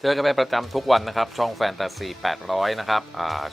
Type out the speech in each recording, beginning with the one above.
เจอกันเป็นประจำทุกวันนะครับ ช่องแฟนตาซี800 นะครับ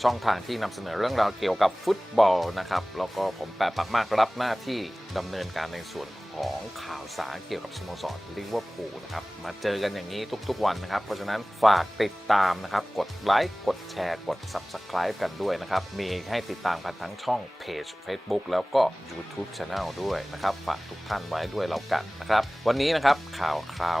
ช่องทางที่นำเสนอเรื่องราวเกี่ยวกับฟุตบอลนะครับ แล้วก็ผมแปะปักมากรับหน้าที่ดำเนินการในส่วน ของข่าวสารเกี่ยวกับสโมสรลิเวอร์พูลนะครับ มาเจอกันอย่างนี้ทุกๆวันนะครับ เพราะฉะนั้นฝากติดตามนะครับ กดไลค์ กดแชร์ กด Subscribe กันด้วยนะครับ มีให้ติดตามกันทั้งช่องเพจ Facebook แล้วก็ YouTube Channel ด้วยนะครับ ฝากทุกท่านไว้ด้วยแล้วกันนะครับ วันนี้นะครับข่าวคราว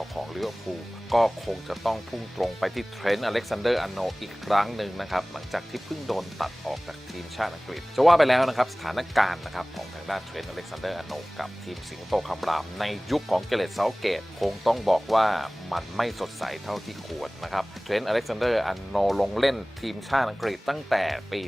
ของลิเวอร์พูลก็คงจะต้องพุ่งตรงไปที่เทรนต์อเล็กซานเดอร์อันโนอีกครั้งหนึ่งนะครับ หลังจากที่เพิ่งโดนตัดออกจากทีมชาติอังกฤษ จะว่าไปแล้วนะครับสถานการณ์นะครับของทางด้านเทรนต์อเล็กซานเดอร์อันโนกับทีมสิงโตคำรามในยุคของเกเรตเซาเกตคงต้องบอกว่ามันไม่สดใสเท่าที่ควรนะครับเทรนต์อเล็กซานเดอร์อันโนลงเล่นทีมชาติอังกฤษตั้งแต่ปี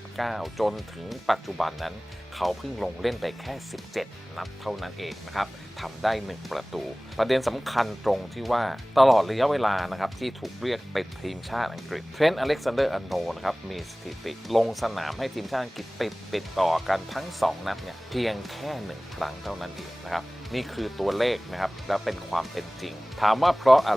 2019 จนถึงปัจจุบันนั้น เขาเพิ่งลงเล่นไปแค่ 17 นัดเท่านั้นเองนะครับทำได้ 1 ประตู ประเด็นสำคัญตรงที่ว่าตลอดระยะเวลานะครับที่ถูกเรียกติดทีมชาติอังกฤษเทรนต์อเล็กซานเดอร์อโนนะครับมีสถิติลงสนามให้ทีมชาติอังกฤษติดติดต่อกันทั้ง 2 นัดเนี่ยเพียงแค่ 1 ครั้งเท่านั้นเองนะครับนี่คือตัวเลขนะครับและเป็นความเป็นจริง ถามว่าเพราะอะ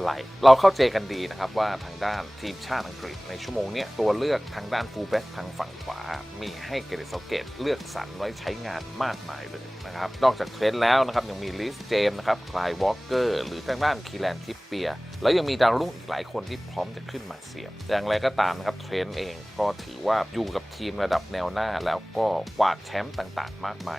ไรเราเข้าใจกันดีนะครับว่าทางด้านทีมชาติอังกฤษในชั่วโมงเนี้ยตัวเลือกทางด้านฟูลแบ็กทางฝั่งขวา มีให้เกเรตเซาเกตเลือกสรรไว้ใช้งานมากมายเลยนะครับ นอกจากเทรนต์แล้วนะครับ ยังมีลิสเจมนะครับคลายวอลเกอร์หรือทางด้านคีแลนทิปเปีย แล้วยังมีดาวรุ่งอีกหลายคนที่พร้อมจะขึ้นมาเสียบ อย่างไรก็ตามนะครับเทรนต์เองก็ถือว่าอยู่กับทีมระดับแนวหน้าแล้วก็กวาดแชมป์ต่างๆ มากมา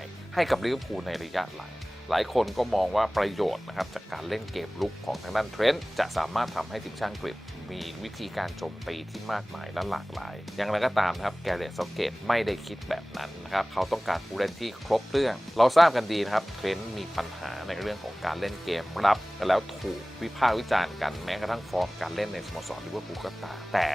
ย ให้กับลิเวอร์พูลในระยะหลัง หลายคนก็มองว่าประโยชน์นะครับจากการเล่นเกมลุกของทางด้านเทรนต์จะสามารถทำให้ทีมชาติอังกฤษมีวิธีการโจมตีที่มากมายและหลากหลาย อย่างไรก็ตามนะครับแกเรตสเกตไม่ได้คิดแบบนั้นนะครับเขาต้องการผู้เล่นที่ครบเรื่อง เราทราบกันดีนะครับเทรนต์มีปัญหาในเรื่องของการเล่นเกมรับ แล้วถูกวิพากษ์วิจารณ์กันแม้กระทั่งฟอร์มการเล่นในสโมสรลิเวอร์พูลก็ตามแต่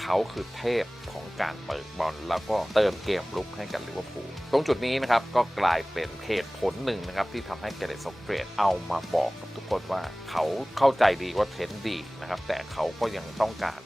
เขาคือเทพของการเปิดบอลแล้วก็เติมเกมลุกให้กับลิเวอร์พูลตรงจุดนี้นะครับก็กลายเป็นเหตุผลหนึ่งนะครับที่ทำให้แกเรตสเกตเอามาบอกกับทุกคนว่าเขาเข้าใจดีว่าเทรนด์ดีนะครับแต่เขาก็ยังต้องการ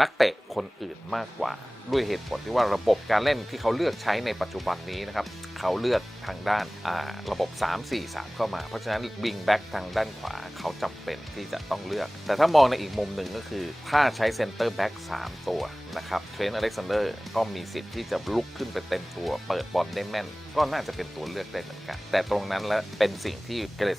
นักเตะคนอื่นมากกว่า ด้วยเหตุผลที่ว่าระบบการเล่นที่เขาเลือกใช้ในปัจจุบันนี้นะครับ เขาเลือกทางด้านอ่าระบบ 3-4-3 เข้ามา เพราะฉะนั้นบิงแบ็กทางด้านขวาเขาจำเป็นที่จะต้องเลือก แต่ถ้ามองในอีกมุมหนึ่งก็คือ ถ้าใช้เซนเตอร์แบ็ก3ตัวนะครับเทรนต์อเล็กซานเดอร์ก็มีสิทธิ์ที่จะลุกขึ้นไปเต็มตัว เปิดบอลได้แม่น ก็น่าจะเป็นตัวเลือกได้เหมือนกัน แต่ตรงนั้นแล้วเป็นสิ่งที่เกเรต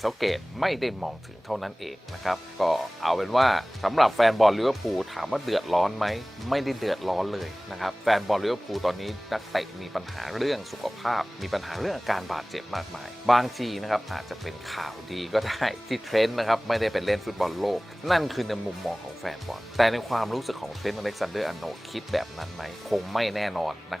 เซเกตไม่ได้มองถึงเท่านั้นเองนะครับก็เอาเป็นว่าสำหรับแฟนบอลลิเวอร์พูลถามว่าเดือดร้อนไหมไม่ได้เดือดร้อนเลยนะครับแฟนบอลลิเวอร์พูลตอนนี้นักเตะมีปัญหาเรื่องสุขภาพมีปััญหาเรื่องอาการบาดเจ็บมากมาย บางทีนะครับอาจจะเป็นข่าวดีก็ได้ที่เทรนต์นะครับไม่ได้ไปเล่นฟุตบอลโลก นั่นคือในมุมมองของแฟนบอลแต่ในความรู้สึกของเทรนต์อเล็กซานเดอร์อันโนคิดแบบนั้นไหมคงไม่แน่นอนนะ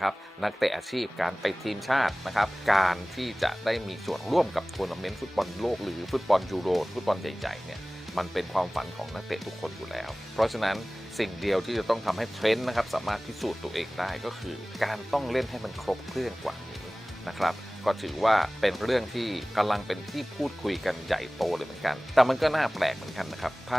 ครับนักเตะอาชีพการไปทีมชาตินะครับการที่จะได้มีส่วนร่วมกับทัวร์นาเมนต์ฟุตบอลโลกหรือฟุตบอลยูโรฟุตบอลใหญ่ๆเนี่ยมันเป็นความฝันของนักเตะทุกคนอยู่แล้ว เพราะฉะนั้นสิ่งเดียวที่จะต้องทำให้เทรนด์นะครับสามารถพิสูจน์ตัวเองได้ก็คือ การต้องเล่นให้มันครบเครื่องกว่านี้ นะครับก็ถือว่าเป็นเรื่องที่กำลังเป็นที่พูดคุยกันใหญ่โตเลยเหมือนกัน แต่มันก็น่าแปลกเหมือนกันนะครับ ถ้า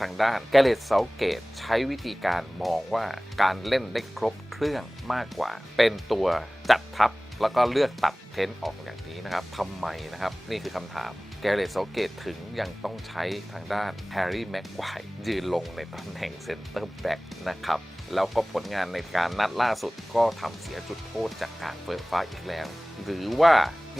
ทางด้านแกเรตเซาเกตใช้วิธีการมองว่าการเล่นได้ครบเครื่องมากกว่า เป็นตัวจัดทัพแล้วก็เลือกตัดเทนต์ออกอย่างนี้นะครับทำไมนะครับ นี่คือคำถามแกเรตโซเกตถึงยังต้องใช้ทางด้านแฮร์รี่แม็กไกวยืนลงในตำแหน่งเซนเตอร์แบ็กนะครับ แล้วก็ผลงานในการนัดล่าสุดก็ทำเสียจุดโทษจากการเปิดฟ้าอีกแล้ว หรือว่า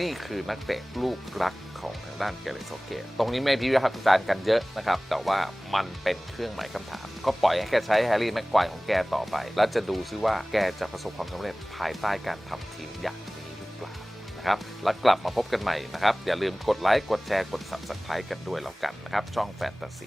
นี่คือนักเตะลูกรักของทางด้านแกเรตโซเกตตรงนี้ไม่พิพากษ์วิจารณ์กันเยอะนะครับ แต่ว่ามันเป็นเครื่องหมายคำถาม ก็ปล่อยให้แกใช้แฮร์รี่แม็กไกวของแกต่อไป แล้วจะดูซิว่าแกจะประสบความสำเร็จภายใต้การทำทีมอย่างนี้หรือเปล่า นะครับ แล้วกลับมาพบกันใหม่นะครับ อย่าลืมกดไลค์ กดแชร์ กด subscribe กันด้วยแล้วกันนะครับ ช่องแฟนตาซี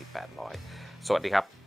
800 สวัสดีครับ